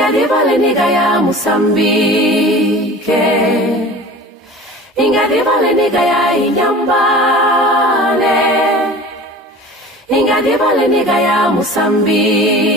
ingadivale nigaya musambike ingadivale nigaya inyambane ingadivale nigaya musambike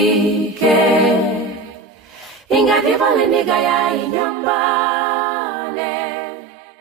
ingadivale nigaya inyambane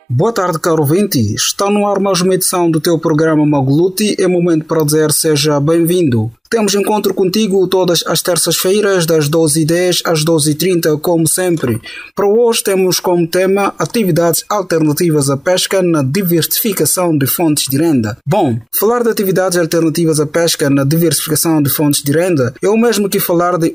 Boa tarde, caro ouvinte. Está no ar mais uma edição do teu programa Magluti. É momento para dizer seja bem-vindo. Temos encontro contigo todas as terças-feiras, das 12h10 às 12h30, como sempre. Para hoje temos como tema atividades alternativas à pesca na diversificação de fontes de renda. Bom, falar de atividades alternativas à pesca na diversificação de fontes de renda é o mesmo que falar de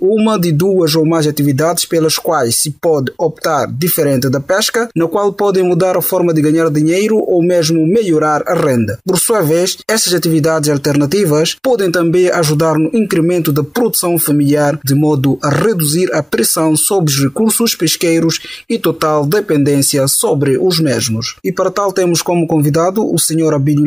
uma, de duas ou mais atividades pelas quais se pode optar diferente da pesca, na qual podem mudar a forma de ganhar dinheiro ou mesmo melhorar a renda. Por sua vez, essas atividades alternativas podem também ajudar no incremento da produção familiar, de modo a reduzir a pressão sobre os recursos pesqueiros e total dependência sobre os mesmos. E para tal temos como convidado o Sr. Abílio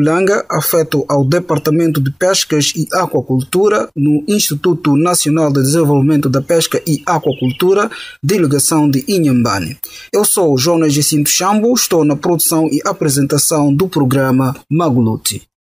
Langa, afeto ao Departamento de Pescas e Aquacultura no Instituto Nacional de Desenvolvimento da Pesca e Aquacultura, delegação de Inhambane. Eu sou Jonas Jacinto Chambo, estou na produção e apresentação do programa Maguluti.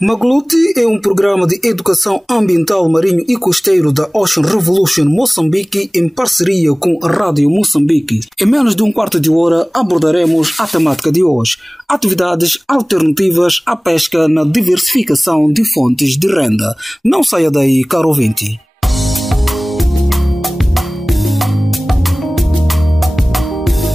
Magluti é um programa de educação ambiental marinho e costeiro da Ocean Revolution Moçambique em parceria com a Rádio Moçambique. Em menos de um quarto de hora abordaremos a temática de hoje: atividades alternativas à pesca na diversificação de fontes de renda. Não saia daí, caro ouvinte.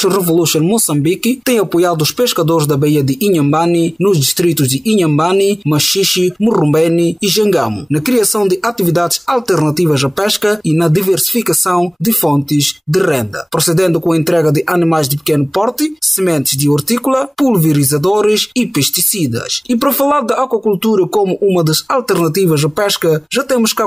Ocean Revolution Moçambique tem apoiado os pescadores da Baía de Inhambane nos distritos de Inhambane, Machixe, Murumbene e Jangamo na criação de atividades alternativas à pesca e na diversificação de fontes de renda, procedendo com a entrega de animais de pequeno porte, sementes de hortícola, pulverizadores e pesticidas. E para falar da aquacultura como uma das alternativas à pesca, já temos cá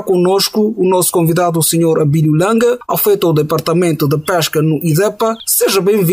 conosco o nosso convidado, o Sr. Abílio Langa, afeto ao Departamento da Pesca no IDEPA. Seja bem-vindo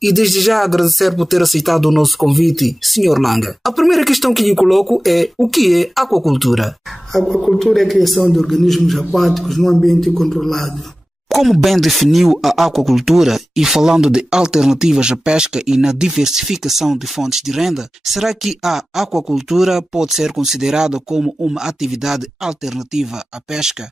e desde já agradecer por ter aceitado o nosso convite, Sr. Langa. A primeira questão que lhe coloco é o que é aquacultura? A aquacultura é a criação de organismos aquáticos num ambiente controlado. Como bem definiu a aquacultura e falando de alternativas à pesca e na diversificação de fontes de renda, será que a aquacultura pode ser considerada como uma atividade alternativa à pesca?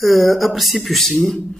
Eh, a princípio, sim.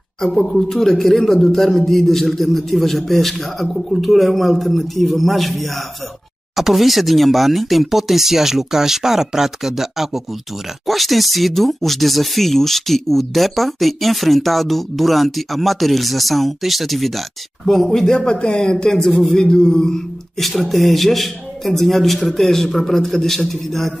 A aquacultura, querendo adotar medidas alternativas à pesca, a aquacultura é uma alternativa mais viável. A província de Inhambane tem potenciais locais para a prática da aquacultura. Quais têm sido os desafios que o DEPA tem enfrentado durante a materialização desta atividade? Bom, o IDEPA tem, tem desenvolvido estratégias, tem desenhado estratégias para a prática desta atividade.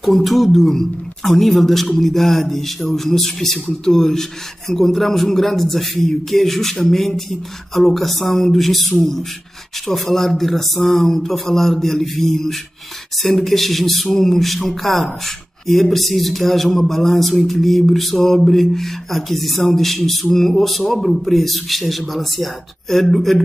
Contudo, ao nível das comunidades, aos nossos piscicultores, encontramos um grande desafio, que é justamente a alocação dos insumos. Estou a falar de ração, estou a falar de alivinos, sendo que estes insumos estão caros. E é preciso que haja uma balança, um equilíbrio sobre a aquisição deste insumo ou sobre o preço que esteja balanceado. É do, é do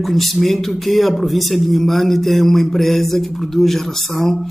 conhecimento que a província de Inhambane tem uma empresa que produz ração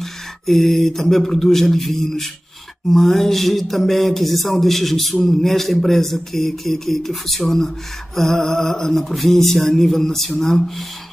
e também produz alivinos mas também a aquisição destes insumos nesta empresa que, que, que, que funciona uh, na província a nível nacional,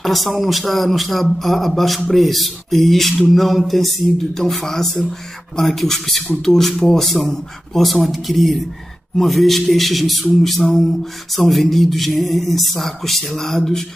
a ração não está, não está a, a baixo preço. E isto não tem sido tão fácil para que os piscicultores possam, possam adquirir uma vez que estes insumos são, são vendidos em, em sacos selados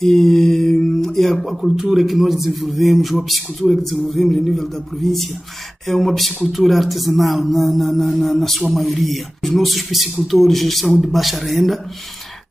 e, e a, a, cultura que nós desenvolvemos, ou a piscicultura que desenvolvemos a nível da província, é uma piscicultura artesanal na, na, na, na sua maioria. Os nossos piscicultores são de baixa renda,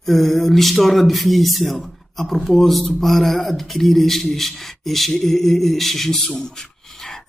uh, lhes torna difícil a propósito para adquirir estes, estes, estes insumos.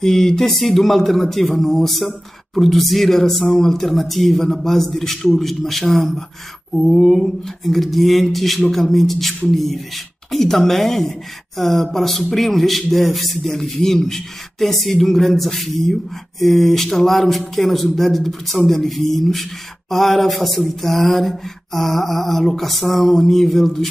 E tem sido uma alternativa nossa produzir a ração alternativa na base de restolhos de machamba ou ingredientes localmente disponíveis. E também, uh, para suprirmos este déficit de alivinos, tem sido um grande desafio eh, instalarmos pequenas unidades de produção de alivinos para facilitar a, a alocação ao nível dos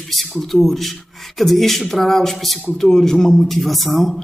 piscicultores. Quer dizer, isto trará aos piscicultores uma motivação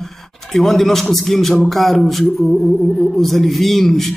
e onde nós conseguimos alocar os, os, os alivinos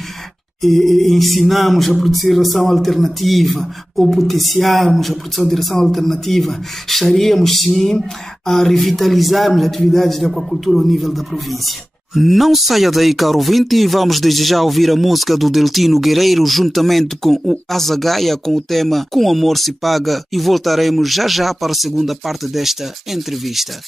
e, ensinamos a produzir ração alternativa ou potenciarmos a produção de ração alternativa, estaríamos sim a revitalizarmos atividades de aquacultura ao nível da província. Não saia daí, caro ouvinte, e vamos desde já ouvir a música do Deltino Guerreiro juntamente com o Azagaia com o tema Com Amor se Paga e voltaremos já já para a segunda parte desta entrevista.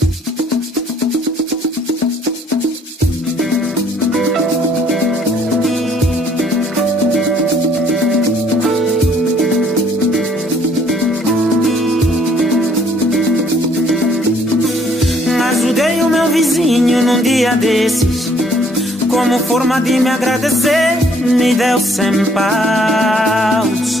Como forma de me agradecer, me deu cem paus.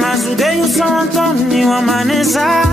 Mas o São Antônio amanecer,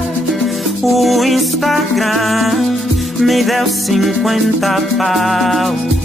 o Instagram me deu cinquenta paus.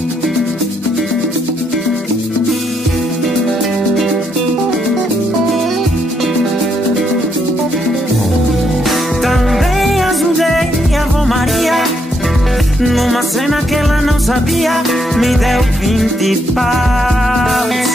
Sabia, me deu vinte paus.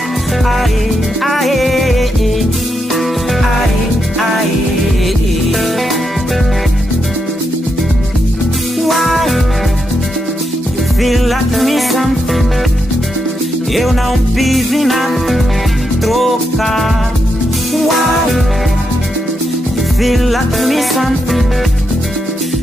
Aê, aê, aê, aê. Why you feel like me something? Eu não pedi nada, trocar. Why you feel like me something?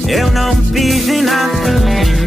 Eu não pedi nada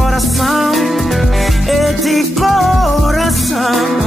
coração é de coração.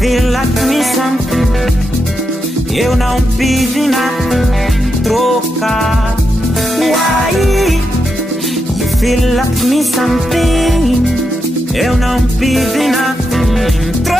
feel like me something. Eu não pedi nada, trocar. Why? You feel like me something. Eu não pedi nada, trocar.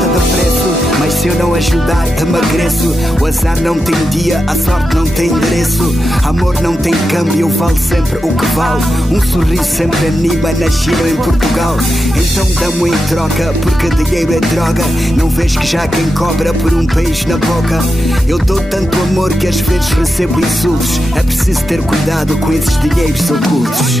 Sempre anima na China ou em Portugal. Então dá-me em troca, porque dinheiro é droga. Não vês que já quem cobra por um beijo na boca. Eu dou tanto amor que às vezes recebo insultos. É preciso ter cuidado com esses dinheiros ocultos.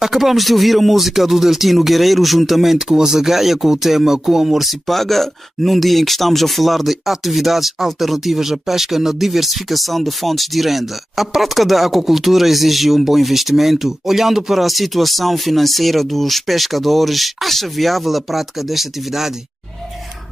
Acabamos de ouvir a música do Deltino Guerreiro juntamente com a Zagaia com o tema Com Amor se Paga, num dia em que estamos a falar de atividades alternativas à pesca na diversificação de fontes de renda. A prática da aquacultura exige um bom investimento. Olhando para a situação financeira dos pescadores, acha viável a prática desta atividade?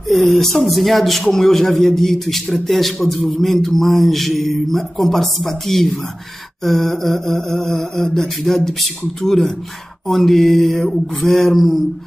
Eh, são desenhados, como eu já havia dito, estratégias para o desenvolvimento mais eh, com participativa da atividade de piscicultura, onde o governo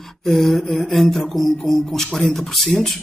entra com, com, com os 40%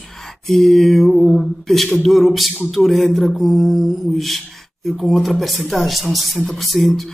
e o pescador ou piscicultor entra com, os, com outra percentagem, são 60%.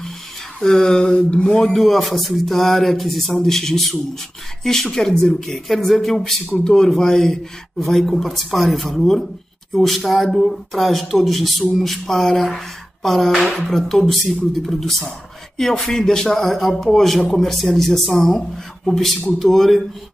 Uh, de modo a facilitar a aquisição destes insumos. Isto quer dizer o quê? Quer dizer que o piscicultor vai, vai participar em valor e o Estado traz todos os insumos para para, para todo o ciclo de produção. E ao fim, deixa, após a comercialização, o piscicultor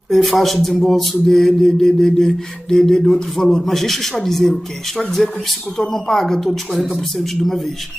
eh, faz o desembolso de, de, de, de, de, outro valor. Mas isso estou a dizer o quê? Estou a dizer que o piscicultor não paga todos os 40% de uma vez.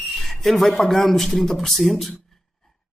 Ele vai pagando os 30%.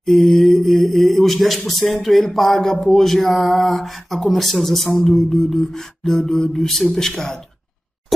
E, e, e, os 10% ele paga após a, a comercialização do, do, do, do, do seu pescado.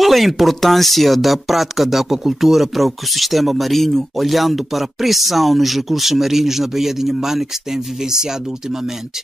Qual é a importância da prática da aquacultura para o ecossistema marinho, olhando para a pressão nos recursos marinhos na Baía de Inhambane que se tem vivenciado ultimamente?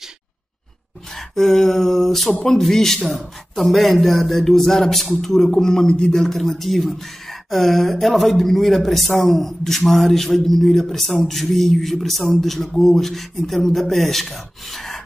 Uh, sob o ponto de vista também de, de, de, usar a piscicultura como uma medida alternativa, uh, ela vai diminuir a pressão dos mares, vai diminuir a pressão dos rios, a pressão das lagoas em termos da pesca.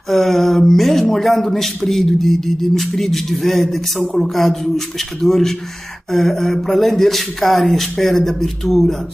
Uh, mesmo olhando neste período, de, de, de, nos períodos de veda que são colocados os pescadores, uh, uh, para além deles ficarem à espera da abertura,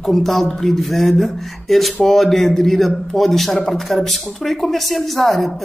como tal do período de veda, eles podem aderir, a, podem estar a praticar a piscicultura e comercializar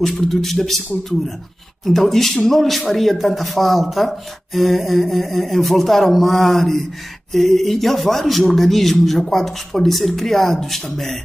os produtos da piscicultura. Então, isto não lhes faria tanta falta em voltar ao mar. E, e, e há vários organismos aquáticos que podem ser criados também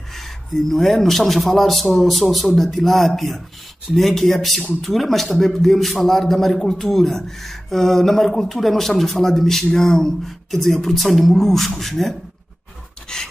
não é? Nós estamos a falar só, só, só da tilápia, né, que é a piscicultura, mas também podemos falar da maricultura. Uh, na maricultura nós estamos a falar de mexilhão, quer dizer, a produção de moluscos, né?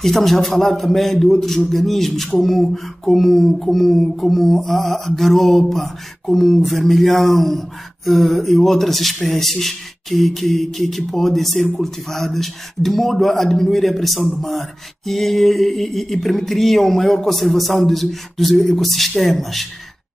E estamos a falar também de outros organismos, como, como, como, como a, a garopa, como o vermelhão uh, e outras espécies que, que, que, que, podem ser cultivadas de modo a diminuir a pressão do mar e, e, e permitiriam maior conservação dos, dos ecossistemas.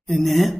Né?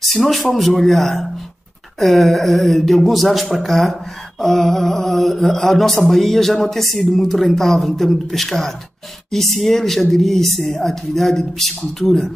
Se nós formos olhar uh, de alguns anos para cá, a, a, nossa Bahia já não tem sido muito rentável em termos de pescado. E se eles aderissem à atividade de piscicultura,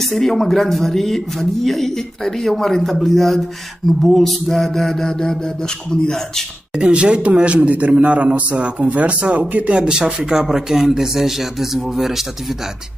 seria uma grande valia e, e traria uma rentabilidade no bolso da, da, da, das comunidades. Em jeito mesmo de terminar a nossa conversa, o que tem a deixar ficar para quem deseja desenvolver esta atividade?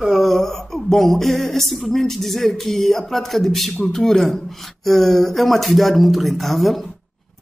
Uh, bom, é, é, simplesmente dizer que a prática de piscicultura uh, é uma atividade muito rentável,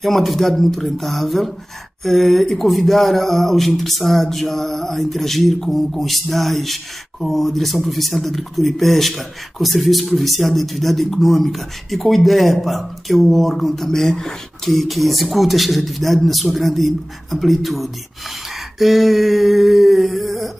é uma atividade muito rentável eh, e convidar a, os interessados a, a, interagir com, com os CIDAIs, com a Direção Provincial da Agricultura e Pesca, com o Serviço Provincial de Atividade Econômica e com o IDEPA, que é o órgão também que, que executa estas atividades na sua grande amplitude.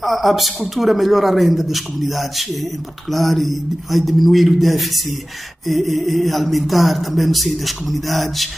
A, a piscicultura melhora a renda das comunidades, em particular, e vai diminuir o déficit e, e alimentar também no seio das comunidades.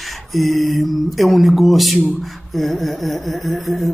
É um negócio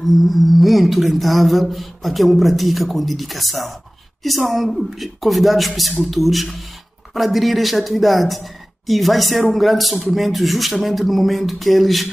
muito rentável para quem o pratica com dedicação. E são convidados os piscicultores para aderir a esta atividade e vai ser um grande suplemento justamente no momento que eles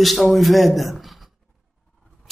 estão em veda.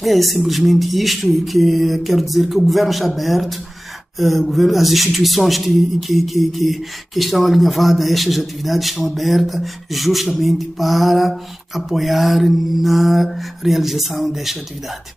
É simplesmente isto e que quero dizer que o governo está aberto, uh, as instituições que, que, que, que, estão alinhavadas a estas atividades estão abertas justamente para apoiar na realização desta atividade.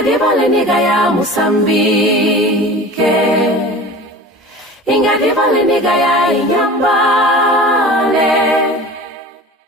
Ingadivale nigaya Moçambique ingadivale nigaya inyambale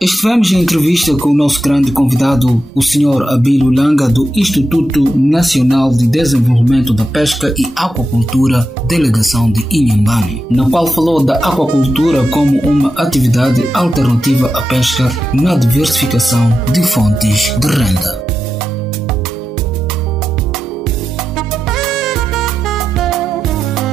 Estivemos em entrevista com o nosso grande convidado, o Sr. Abílio Langa, do Instituto Nacional de Desenvolvimento da Pesca e Aquacultura, delegação de Inhambane, na qual falou da aquacultura como uma atividade alternativa à pesca na diversificação de fontes de renda.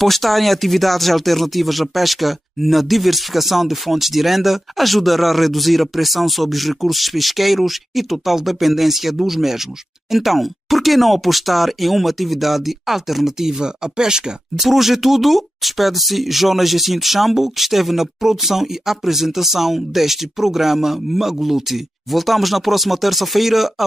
Apostar em atividades alternativas à pesca na diversificação de fontes de renda ajudará a reduzir a pressão sobre os recursos pesqueiros e total dependência dos mesmos. Então, por que não apostar em uma atividade alternativa à pesca? Por hoje é tudo. Despede-se Jonas Jacinto Chambo, que esteve na produção e apresentação deste programa Maguluti. Voltamos na próxima terça-feira, à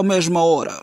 mesma hora.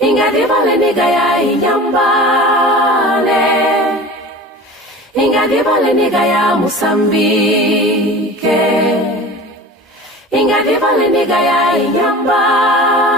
Ingadivale ya inyambane. Ingadivale ya musambike ingadivale ya inyambane